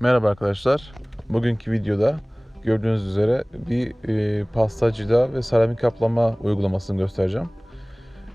Merhaba arkadaşlar. Bugünkü videoda gördüğünüz üzere bir e, pastacıda ve seramik kaplama uygulamasını göstereceğim.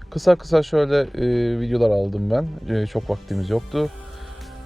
Kısa kısa şöyle e, videolar aldım ben. E, çok vaktimiz yoktu.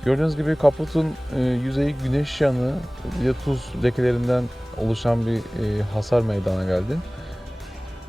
Gördüğünüz gibi kaputun e, yüzeyi güneş yanı de tuz lekelerinden oluşan bir e, hasar meydana geldi.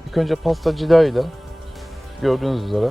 İlk önce pastacıyla ile gördüğünüz üzere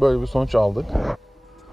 böyle bir sonuç aldık.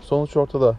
Sonuç ortada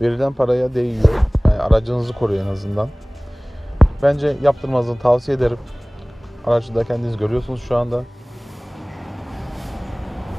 verilen paraya değiyor. Yani aracınızı koruyor en azından. Bence yaptırmanızı tavsiye ederim. Aracı da kendiniz görüyorsunuz şu anda.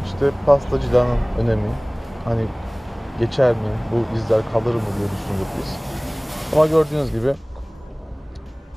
İşte pastacılığın önemi. Hani geçer mi, bu izler kalır mı diye düşündük biz. Ama gördüğünüz gibi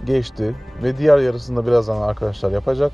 geçti ve diğer yarısını da birazdan arkadaşlar yapacak.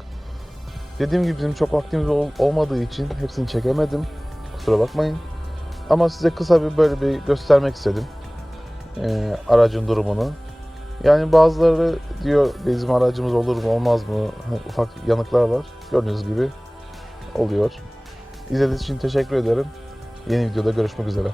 Dediğim gibi bizim çok vaktimiz ol- olmadığı için hepsini çekemedim. Kusura bakmayın. Ama size kısa bir böyle bir göstermek istedim. Ee, aracın durumunu. Yani bazıları diyor bizim aracımız olur mu olmaz mı? Hani ufak yanıklar var. Gördüğünüz gibi oluyor. İzlediğiniz için teşekkür ederim. Yeni videoda görüşmek üzere.